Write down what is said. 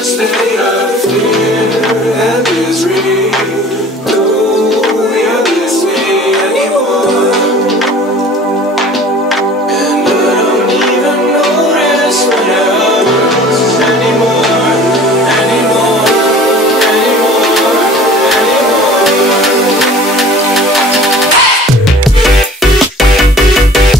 this state of fear and is real.